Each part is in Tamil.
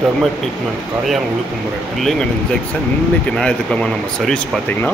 டெர்மைட் ட்ரீட்மெண்ட் கரையான் ஒழுக்கு முறை ட்ரில்லிங் அண்ட் இன்ஜெக்ஷன் இன்றைக்கி ஞாயிற்றுக்கிழமை நம்ம சர்வீஸ் பார்த்திங்கன்னா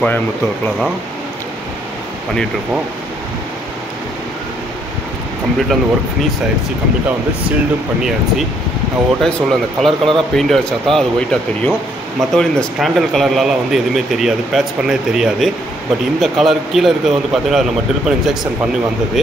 கோயம்புத்தூரில் தான் பண்ணிகிட்ருக்கோம் கம்ப்ளீட்டாக அந்த ஒர்க் ஃபினிஷ் ஆகிடுச்சு கம்ப்ளீட்டாக வந்து சீல்டும் பண்ணியாச்சு. நான் ஒரு டைம் சொல்ல அந்த கலர் கலராக பெயிண்ட் அடிச்சா தான் அது ஒயிட்டாக தெரியும். மற்றபடி இந்த ஸ்டாண்டர்ட் கலர்லலாம் வந்து எதுவுமே தெரியாது. பேட்ச் பண்ணே தெரியாது. பட் இந்த கலர் கீழே இருக்கிறது வந்து பார்த்திங்கன்னா நம்ம ட்ரில் பண்ணி இன்ஜெக்ஷன் பண்ணி வந்தது.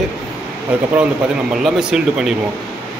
அதுக்கப்புறம் வந்து பார்த்திங்கன்னா நம்ம எல்லாமே சீல்டு பண்ணிடுவோம்.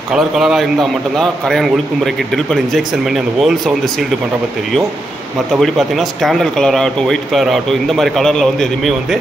கலர் கலராக இருந்தால் மட்டும்தான் கரையான் ஒழிப்பு முறைக்கு ட்ரில் பண்ணி இன்ஜெக்ஷன் பண்ணி அந்த ஹோல்ஸை வந்து சீல்டு பண்ணுறப்ப தெரியும். மற்றபடி பார்த்திங்கன்னா ஸ்டாண்டர்ட் கலர் ஆகட்டும் ஒயிட் கலர் ஆகட்டும் இந்த மாதிரி கலரில் வந்து எதுவுமே வந்து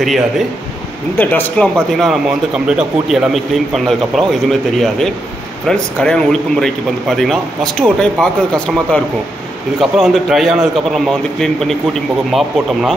தெரியாது. இந்த டஸ்ட்லாம் பார்த்திங்கன்னா நம்ம வந்து கம்ப்ளீட்டாக கூட்டி எல்லாமே க்ளீன் பண்ணதுக்கப்புறம் எதுவுமே தெரியாது. ஃப்ரெண்ட்ஸ் கரையான் ஒழிப்பு முறைக்கு வந்து பார்த்திங்கன்னா ஃபஸ்ட்டு ஒரு டைம் பார்க்கறது கஷ்டமாக தான் இருக்கும். இதுக்கப்புறம் வந்து ட்ரை ஆனதுக்கப்புறம் நம்ம வந்து க்ளீன் பண்ணி கூட்டி போக மாப் போட்டோம்னா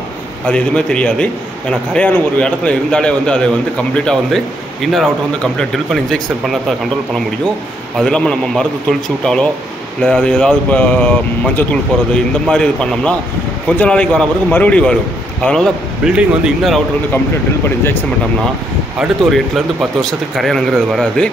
அது எதுவுமே தெரியாது. ஏன்னா கரையான ஒரு இடத்துல இருந்தாலே வந்து அதை வந்து கம்ப்ளீட்டாக வந்து இன்னர் அவுட்டர் வந்து கம்ப்ளீட்டாக ட்ரில் பண்ணி இன்ஜெக்ஷன் பண்ணத்தை கண்ட்ரோல் பண்ண முடியும். அது இல்லாமல் நம்ம மருந்து தொளிச்சு விட்டாலோ இல்லை அது ஏதாவது இப்போ மஞ்சத்தூள் போகிறது இந்த மாதிரி இது பண்ணோம்னா கொஞ்ச நாளைக்கு வர பிறகு மறுபடியும் வரும். அதனால் பில்டிங் வந்து இன்னர் அவுட்டர் வந்து கம்ப்ளீட்டாக ட்ரில் பண்ணி இன்ஜெக்ஷன் பண்ணோம்னா அடுத்து ஒரு எட்டுலேருந்து பத்து வருஷத்துக்கு கரையானுங்கிறது வராது.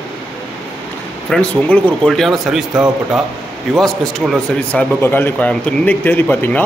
ஃப்ரெண்ட்ஸ் உங்களுக்கு ஒரு குவாலிட்டியான சர்வீஸ் தேவைப்பட்டால் யுவாஸ் பெஸ்ட் கவுண்டர் சர்வீஸ் சார்பு காலனி கோயம்புத்தூர். இன்றைக்கி தேதி பார்த்திங்கன்னா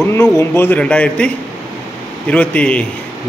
ஒன்று ஒம்பது ரெண்டாயிரத்தி இருபத்தி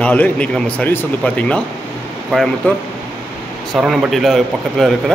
நாலு. இன்றைக்கி நம்ம சர்வீஸ் வந்து பார்த்திங்கன்னா கோயம்புத்தூர் சரவணம்பட்டியில் பக்கத்தில் இருக்கிற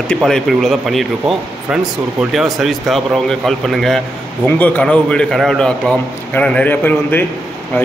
அத்திப்பாளைய பிரிவில் தான் பண்ணிகிட்ருக்கோம் ஃப்ரெண்ட்ஸ் ஒரு குவாலிட்டியான சர்வீஸ் தேவைப்படுறவங்க கால் பண்ணுங்கள் உங்கள் கனவு வீடு கரையாடு ஆக்கலாம். ஏன்னா நிறைய பேர் வந்து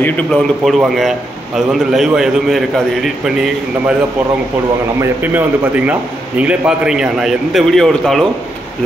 யூடியூப்பில் வந்து போடுவாங்க. அது வந்து லைவாக எதுவுமே இருக்காது. எடிட் பண்ணி இந்த மாதிரி தான் போடுறவங்க போடுவாங்க. நம்ம எப்பயுமே வந்து பார்த்திங்கன்னா நீங்களே பார்க்குறீங்க. நான் எந்த வீடியோ எடுத்தாலும்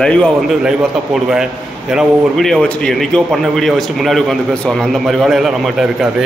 லைவாக வந்து லைவாக தான் போடுவேன். ஏன்னா ஒவ்வொரு வீடியோ வச்சுட்டு என்றைக்கோ பண்ண வீடியோ வச்சுட்டு முன்னாடி உட்காந்து பேசுவாங்க. அந்த மாதிரி வேலையெல்லாம் நம்மகிட்ட இருக்காது.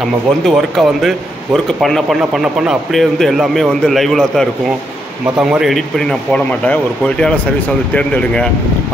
நம்ம வந்து ஒர்க்கை வந்து ஒர்க்கு பண்ண பண்ண பண்ண பண்ண அப்படியே வந்து எல்லாமே வந்து லைவில் தான் இருக்கும். மற்றவங்க மாதிரி எடிட் பண்ணி நான் போட மாட்டேன். ஒரு குவாலிட்டியான சர்வீஸ் வந்து தேர்ந்தெடுங்க.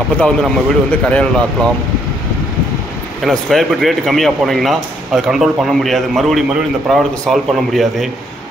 அப்போ தான் வந்து நம்ம வீடு வந்து கரையாளர் ஆக்கலாம் ஏன்னா ஸ்கொயர் ஃபீட் ரேட்டு கம்மியாக போனீங்கன்னா அது கண்ட்ரோல் பண்ண முடியாது. மறுபடியும் மறுபடியும் இந்த ப்ராப்ளத்தை சால்வ் பண்ண முடியாது.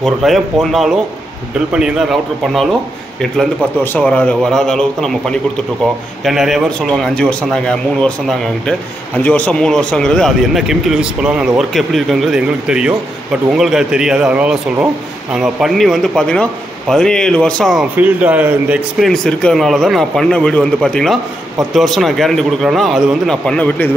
ஒரு டைம் போனாலும் ட்ரில் பண்ணி தான் ரவுட்ரு பண்ணாலும் எட்டுலேருந்து பத்து வருஷம் வராது வராத அளவுக்கு நம்ம பண்ணி கொடுத்துட்ருக்கோம். ஏன் நிறைய பேர் சொல்லுவாங்க அஞ்சு வருஷம் தாங்க மூணு வருஷம் தாங்கன்ட்டு அஞ்சு வருஷம் மூணு வருஷங்கிறது அது என்ன கெமிக்கல் யூஸ் பண்ணுவாங்க அந்த ஒர்க் எப்படி இருக்குங்கிறது எங்களுக்கு தெரியும். பட் உங்களுக்கு அது தெரியாது அதனால் சொல்கிறோம் நாங்கள் பண்ணி வந்து பார்த்திங்கன்னா பதினேழு வருஷம் ஃபீல்டு இந்த எக்ஸ்பீரியன்ஸ் இருக்கிறதுனால தான் நான் பண்ண வீடு வந்து பார்த்திங்கன்னா பத்து வருஷம் நான் கேரண்டி கொடுக்குறேன்னா அது வந்து நான் பண்ண வீட்டில் இது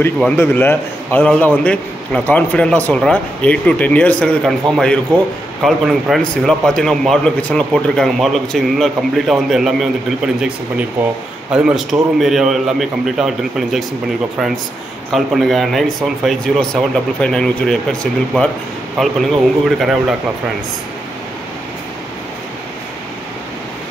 வரைக்கும் வந்ததில்லை. அதனால தான் வந்து நான் கான்ஃபிடெண்ட்டாக சொல்கிறேன் எயிட் டு டென் இயர்ஸ் இருக்குது கன்ஃபார்மாக இருக்கும் கால் பண்ணுங்கள் ஃப்ரெண்ட்ஸ் இதெல்லாம் பார்த்தீங்கன்னா மாடலர் கிச்சனில் போட்டிருக்காங்க. மாடலர் கிச்சன் இன்னும் கம்ப்ளீட்டாக வந்து எல்லாமே வந்து ட்ரில் பண்ணி இன்ஜெக்ஷன் பண்ணியிருக்கோம். அதே மாதிரி ஸ்டோர் ரூம் ஏரியா எல்லாமே கம்ப்ளீட்டாக ட்ரில் பண்ணி இன்ஜெக்ஷன் பண்ணியிருக்கோம் ஃப்ரெண்ட்ஸ் கால் பண்ணுங்கள் nine seven five zero seven double five nine zero பேர் செந்தில்குமார். கால் பண்ணுங்கள் உங்கள் வீடு கரையாவிடாக்கலாம் ஃப்ரெண்ட்ஸ்